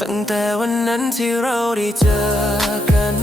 ตั้งแต่วันนั้นที่เราได้เจอกัน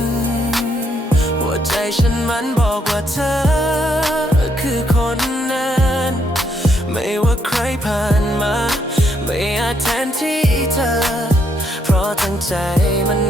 หัวใจฉันมันบอกว่าเธอ คือคนนั้น ไม่ว่าใครผ่านมา ไม่อาจแทนที่เธอ เพราะทั้งใจมัน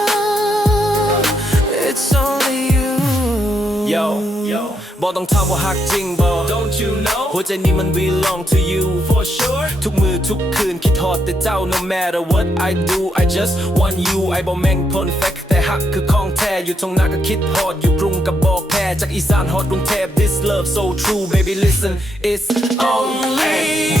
บอกต้องถามว่าฮักจริงบอ Don't you know หัวใจนี้มัน belong to you for sure ทุกมือทุกคืนคิดทอดแต่เจ้า no matter what I do I just want you ไอ้บอกแม่ง perfect แต่ฮักคือของแท้อยู่ตรงหน้าก็คิดฮอดอยู่กรุงกับบอกแพ้จากอีสานฮอดกรุงเทพ this love so true baby listen it's Only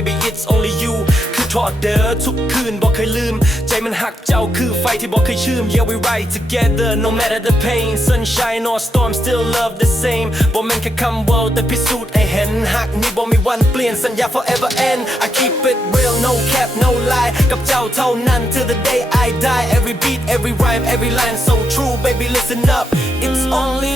baby it's only you คือทอดเด้อทุกคืนบอกเคยลืม ใจมันหักเจ้าคือไฟที่บอกเคยชื่ม yeah we ride together no matter the pain sunshine or storm still love the same บอกมันแค่คำเว่าแต่พิสูจน์ให้เห็นหักนี่บอกมีวันเปลี่ยนสัญญา forever end I keep it real no cap no lie กับเจ้าเท่านั้น till the day I die every beat every rhyme every line so true baby listen up it's only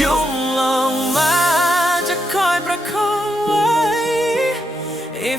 you ล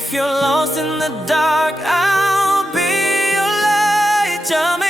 If you're lost in the dark, I'll be your light. Tell me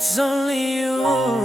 It's only you.